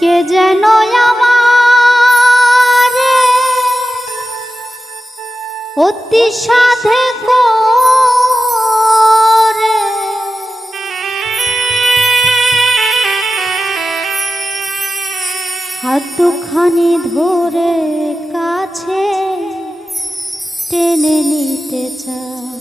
কে যেন আমার অতি সাধে করে। হাত দুখানি ধরে কাছে টেনে নিতে চায়।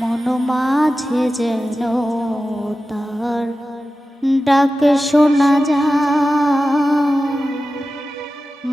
মন মাঝে যেন তার ডাক শোনা যায়।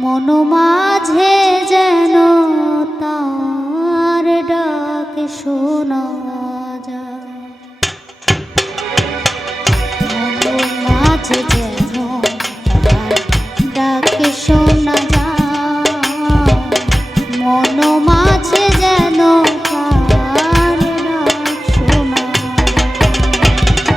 মন মাঝে যেন তার ডাক শোনা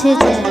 谢谢。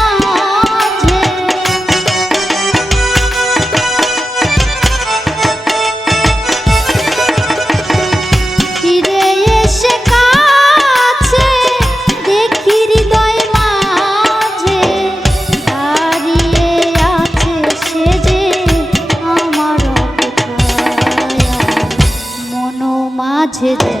姐姐